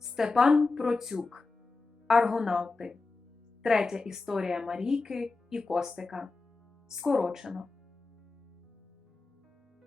Степан Процюк Аргонавти. Третя історія Марійки і Костика. Скорочено.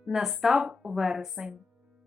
Настав вересень.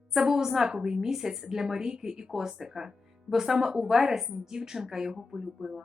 Це був знаковий місяць для Марійки і Костика, бо саме у вересні дівчинка його полюбила.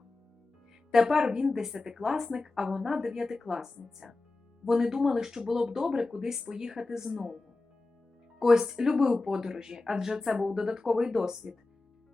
Тепер він десятикласник, а вона дев'ятикласниця. Вони думали, що було б добре кудись поїхати знову. Кость любив подорожі, адже це був додатковий досвід.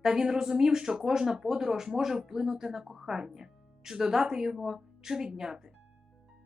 Та він розумів, що кожна подорож може вплинути на кохання, чи додати його, чи відняти.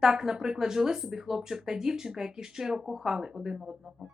Так, наприклад, жили собі хлопчик та дівчинка, які щиро кохали один одного.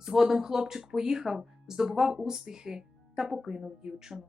Згодом хлопчик поїхав, здобував успіхи та покинув дівчину.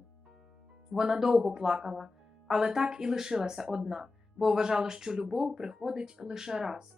Вона довго плакала, але так і лишилася одна, бо вважала, що любов приходить лише раз.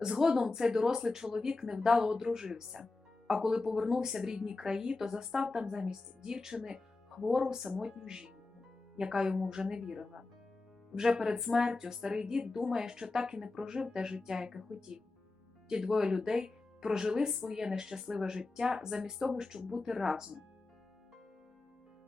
Згодом цей дорослий чоловік невдало одружився, а коли повернувся в рідні краї, то застав там замість дівчини хвору самотню жінку, яка йому вже не вірила. Вже перед смертю старий дід думає, що так і не прожив те життя, яке хотів. Ті двоє людей прожили своє нещасливе життя замість того, щоб бути разом.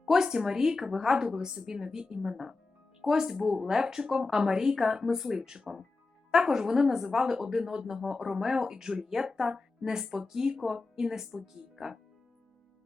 Кості Марійка вигадували собі нові імена. Кость був Левчиком, а Марійка мисливчиком. Також вони називали один одного Ромео і Джульєтта, Неспокійко і Неспокійка.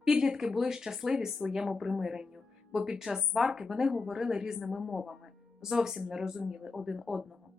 Підлітки були щасливі своєму примиренню, бо під час сварки вони говорили різними мовами, зовсім не розуміли один одного.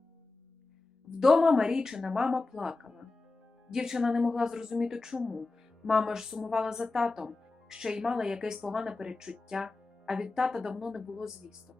Вдома Марійчина мама плакала. Дівчина не могла зрозуміти, чому. Мама ж сумувала за татом, ще й мала якесь погане передчуття, а від тата давно не було звісток.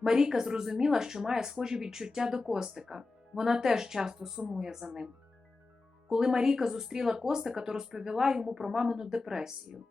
Марійка зрозуміла, що має схожі відчуття до Костика. Вона теж часто сумує за ним. Коли Марійка зустріла Костика, то розповіла йому про мамину депресію.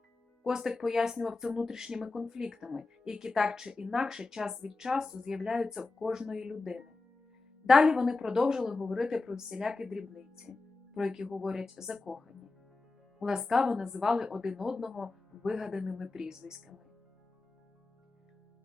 Костик пояснював це внутрішніми конфліктами, які так чи інакше час від часу з'являються в кожної людини. Далі вони продовжили говорити про всілякі дрібниці, про які говорять закохані. Ласкаво називали один одного вигаданими прізвиськами.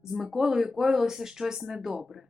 З Миколою коїлося щось недобре.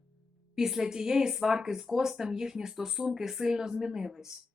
Після тієї сварки з Костем їхні стосунки сильно змінились.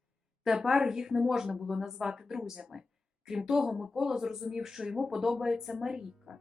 Тепер їх не можна було назвати друзями. Крім того, Микола зрозумів, що йому подобається Марійка.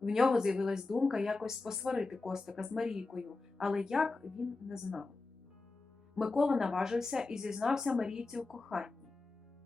В нього з'явилась думка якось посварити Костика з Марійкою, але як він не знав. Микола наважився і зізнався Марійці у коханні.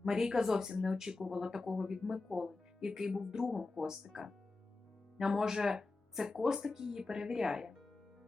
Марійка зовсім не очікувала такого від Миколи, який був другом Костика. А може, це Костик її перевіряє.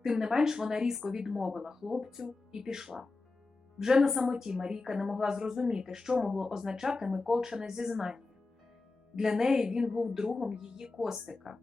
Тим не менш вона різко відмовила хлопцю і пішла. Вже на самоті Марійка не могла зрозуміти, що могло означати Миколчине зізнання. Для неї він був другом її Костика.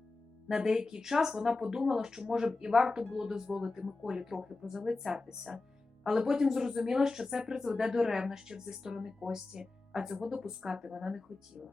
На деякий час вона подумала, що, може б, і варто було дозволити Миколі трохи позалицятися, але потім зрозуміла, що це призведе до ревнощів зі сторони Кості, а цього допускати вона не хотіла.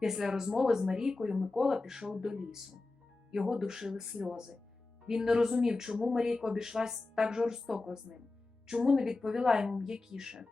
Після розмови з Марійкою Микола пішов до лісу. Його душили сльози. Він не розумів, чому Марійка обійшлась так жорстоко з ним, чому не відповіла йому м'якіше.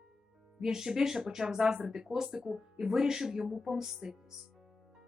Він ще більше почав заздрити Костику і вирішив йому помститись.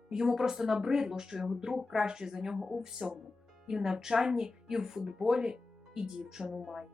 Йому просто набридло, що його друг кращий за нього у всьому і в навчанні, і в футболі, і дівчину має.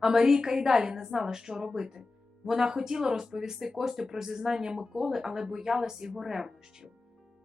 А Марійка і далі не знала, що робити. Вона хотіла розповісти Костю про зізнання Миколи, але боялась його ревнощів.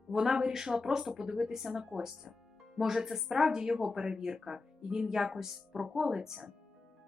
Вона вирішила просто подивитися на Костя. Може, це справді його перевірка, і він якось проколиться?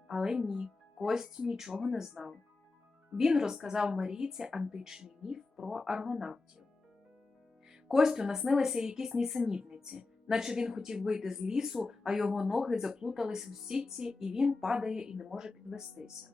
Але ні, Кость нічого не знав. Він розказав Марійці античний міф про аргонавтів. Костю наснилися якісь нісенітниці, наче він хотів вийти з лісу, а його ноги заплутались в сітці, і він падає і не може підвестися.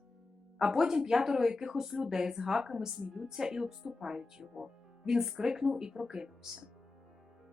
А потім п'ятеро якихось людей з гаками сміються і обступають його. Він скрикнув і прокинувся.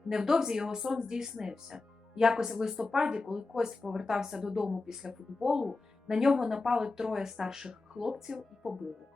Невдовзі його сон здійснився. Якось в листопаді, коли Кость повертався додому після футболу, на нього напали троє старших хлопців і побили.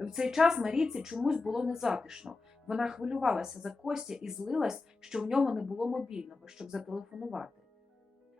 В цей час Марійці чомусь було незатишно. Вона хвилювалася за Костя і злилась, що в нього не було мобільного, щоб зателефонувати.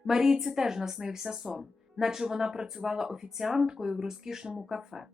Марійці теж наснився сон, наче вона працювала офіціанткою в розкішному кафе.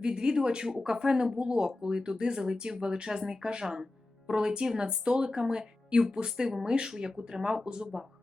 Відвідувачів у кафе не було, коли туди залетів величезний кажан, пролетів над столиками і впустив мишу, яку тримав у зубах.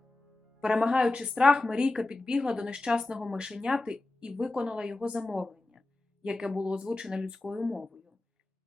Перемагаючи страх, Марійка підбігла до нещасного мишеняти і виконала його замовлення, яке було озвучене людською мовою.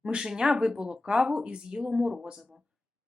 Мишеня випило каву і з'їло морозиво.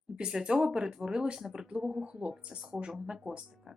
і після цього перетворилось на вродливого хлопця, схожого на костика.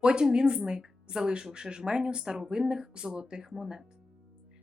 Потім він зник, залишивши жменю старовинних золотих монет.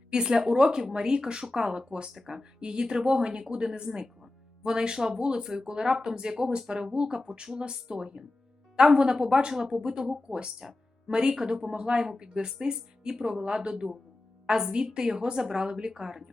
Після уроків Марійка шукала костика, її тривога нікуди не зникла. Вона йшла вулицею, коли раптом з якогось перевулка почула стогін. Там вона побачила побитого костя. Марійка допомогла йому підвестись і провела додому, а звідти його забрали в лікарню.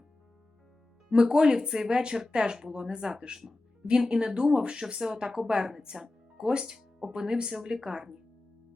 Миколі в цей вечір теж було незатишно. Він і не думав, що все отак обернеться. Кость опинився в лікарні.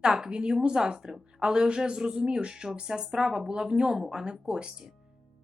Так, він йому заздрив, але вже зрозумів, що вся справа була в ньому, а не в кості.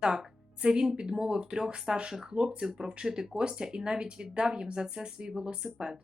Так, це він підмовив трьох старших хлопців провчити Костя і навіть віддав їм за це свій велосипед.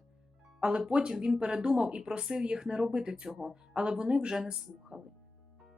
Але потім він передумав і просив їх не робити цього, але вони вже не слухали.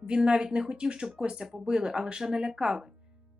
Він навіть не хотів, щоб Костя побили, а лише налякали.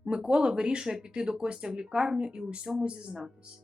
Микола вирішує піти до Костя в лікарню і усьому зізнатись.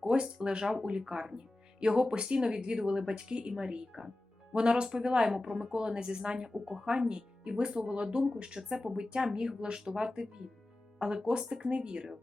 Кость лежав у лікарні. Його постійно відвідували батьки і Марійка. Вона розповіла йому про Миколине зізнання у коханні і висловила думку, що це побиття міг влаштувати він. Але Костик не вірив.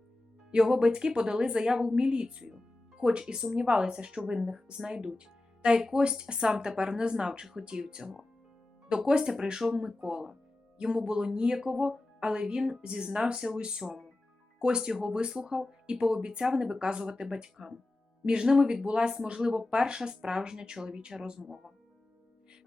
Його батьки подали заяву в міліцію, хоч і сумнівалися, що винних знайдуть. Та й Кость сам тепер не знав, чи хотів цього. До Костя прийшов Микола. Йому було ніяково, але він зізнався усьому. Кость його вислухав і пообіцяв не виказувати батькам. Між ними відбулась, можливо, перша справжня чоловіча розмова.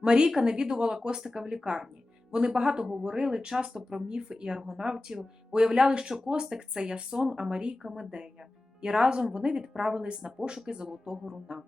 Марійка навідувала Костика в лікарні. Вони багато говорили, часто про міфи і аргонавтів, уявляли, що Костик це Ясон, а Марійка Медея, і разом вони відправились на пошуки золотого руна.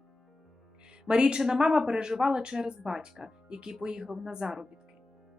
Марійчина мама переживала через батька, який поїхав на заробітки.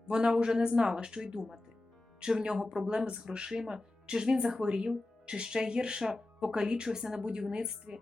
Вона уже не знала, що й думати, чи в нього проблеми з грошима, чи ж він захворів, чи ще гірше покалічився на будівництві.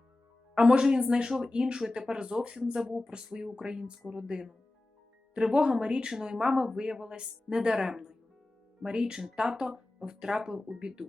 А може, він знайшов іншу і тепер зовсім забув про свою українську родину. Тривога Марійчиної мами виявилась недаремною. Марійчин тато втрапив у біду.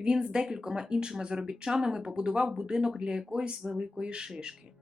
Він з декількома іншими заробітчанами побудував будинок для якоїсь великої шишки.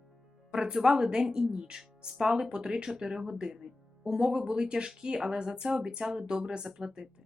Працювали день і ніч, спали по 3-4 години. Умови були тяжкі, але за це обіцяли добре заплатити.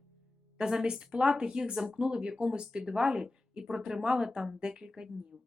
Та замість плати їх замкнули в якомусь підвалі і протримали там декілька днів.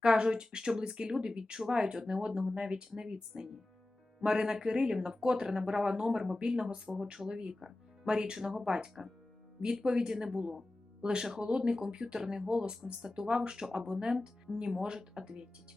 Кажуть, що близькі люди відчувають одне одного навіть на відстані. Марина Кирилівна вкотре набирала номер мобільного свого чоловіка, Марічиного батька. Відповіді не було. Лише холодний комп'ютерний голос констатував, що абонент не може відповісти.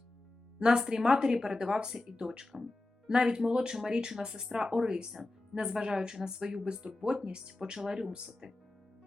Настрій матері передавався і дочкам. Навіть молодша Марічина сестра Орися, незважаючи на свою безтурботність, почала рюмсати.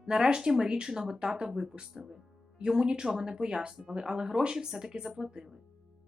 Нарешті Марічиного тата випустили. Йому нічого не пояснювали, але гроші все-таки заплатили.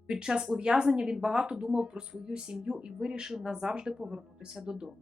Під час ув'язнення він багато думав про свою сім'ю і вирішив назавжди повернутися додому.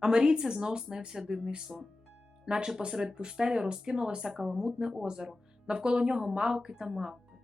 А Марійці знов снився дивний сон, наче посеред пустелі розкинулося каламутне озеро, навколо нього мавки та мавпи,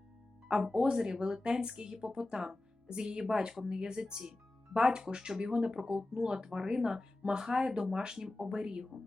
а в озері велетенський гіпопотам з її батьком на язиці. Батько, щоб його не проковтнула тварина, махає домашнім оберігом.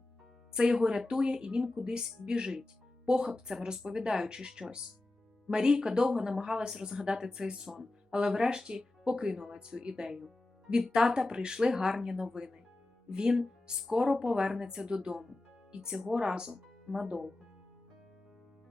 Це його рятує, і він кудись біжить, похапцем розповідаючи щось. Марійка довго намагалась розгадати цей сон, але врешті покинула цю ідею. Від тата прийшли гарні новини. Він скоро повернеться додому, і цього разу надовго.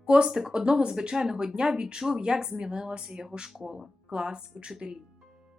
Костик одного звичайного дня відчув, як змінилася його школа, клас, учителі.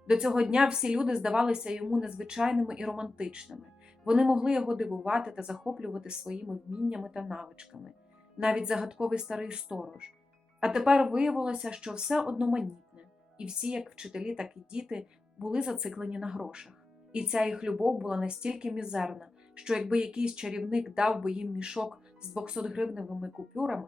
До цього дня всі люди здавалися йому незвичайними і романтичними. Вони могли його дивувати та захоплювати своїми вміннями та навичками, навіть загадковий старий сторож. А тепер виявилося, що все одноманітне, і всі, як вчителі, так і діти, були зациклені на грошах. І ця їх любов була настільки мізерна, що якби якийсь чарівник дав би їм мішок з 200-гривневими купюрами,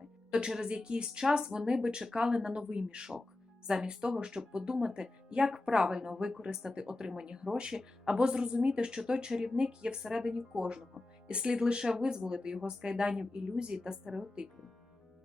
то через якийсь час вони би чекали на новий мішок, замість того, щоб подумати, як правильно використати отримані гроші, або зрозуміти, що той чарівник є всередині кожного, і слід лише визволити його з кайданів ілюзій та стереотипів.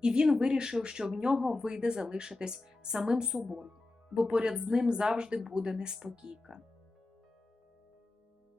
І він вирішив, що в нього вийде залишитись самим собою, бо поряд з ним завжди буде неспокійка.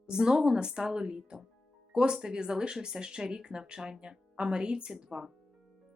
Знову настало літо. Костеві залишився ще рік навчання, а Марійці два.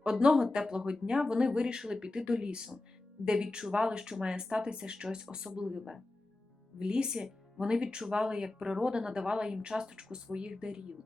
Одного теплого дня вони вирішили піти до лісу, де відчували, що має статися щось особливе. В лісі вони відчували, як природа надавала їм часточку своїх дарів.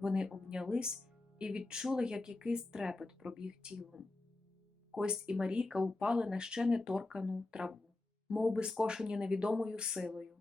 Вони обнялись і відчули, як якийсь трепет пробіг тілом. Кость і Марійка упали на ще не торкану траву, мов би скошені невідомою силою.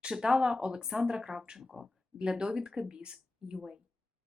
Читала Олександра Кравченко для довідки Біз.UA